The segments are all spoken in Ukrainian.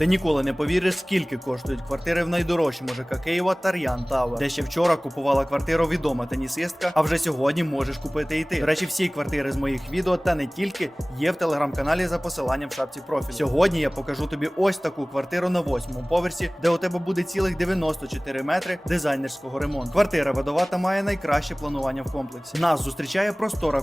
Ти ніколи не повіриш, скільки коштують квартири в найдорожчому ЖК Києва Тар'ян Тауер, де ще вчора купувала квартиру відома тенісистка, а вже сьогодні можеш купити і ти. До речі, всі квартири з моїх відео та не тільки є в телеграм-каналі за посиланням в шапці профілю. Сьогодні я покажу тобі ось таку квартиру на восьмому поверсі, де у тебе буде цілих 94 метри дизайнерського ремонту. Квартира видовата має найкраще планування в комплексі. Нас зустрічає простора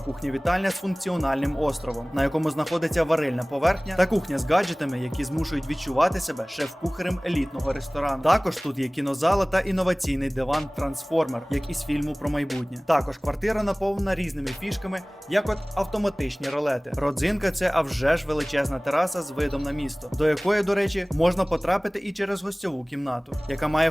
кухня-вітальня з функціональним островом, на якому знаходиться варильна поверхня та кухня з гаджетами, які змушують відчувати себе шеф-кухарем елітного ресторану. Також тут є кінозала та інноваційний диван трансформер, як із фільму про майбутнє. Також квартира наповнена різними фішками, як от автоматичні ролети. Родзинка це а вже ж величезна тераса з видом на місто, до якої, до речі, можна потрапити і через гостьову кімнату, яка має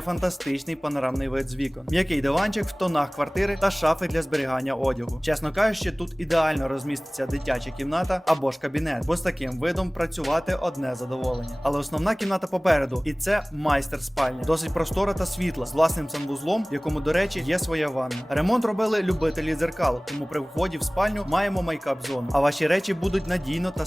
фантастичний панорамний вид з вікон, м'який диванчик в тонах квартири та шафи для зберігання одягу. Чесно кажучи, тут ідеально розміститься дитяча кімната або ж кабінет, бо з таким видом працювати одне задоволення. Але основна кімната попереду, і це майстер спальня, досить простора та світла з власним санвузлом, в якому, до речі, є своя ванна. Ремонт робили любителі дзеркал, тому при вході в спальню маємо майкап зону. А ваші речі будуть надійно та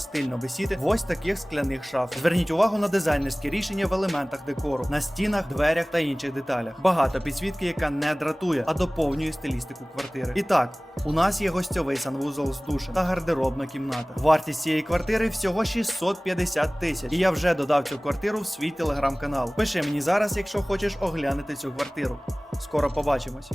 стильно висіти в ось таких скляних шаф. Зверніть увагу на дизайнерські рішення в елементах декору, на стінах, дверях та інших деталях. Багато підсвітки, яка не дратує, а доповнює стилістику квартири. І так, у нас є гостьовий санвузол з душем та гардеробна кімната. Вартість цієї квартири всього 650 тисяч. І я вже додав цю квартиру в свій телеграм-канал. Пиши мені зараз, якщо хочеш оглянути цю квартиру. Скоро побачимось.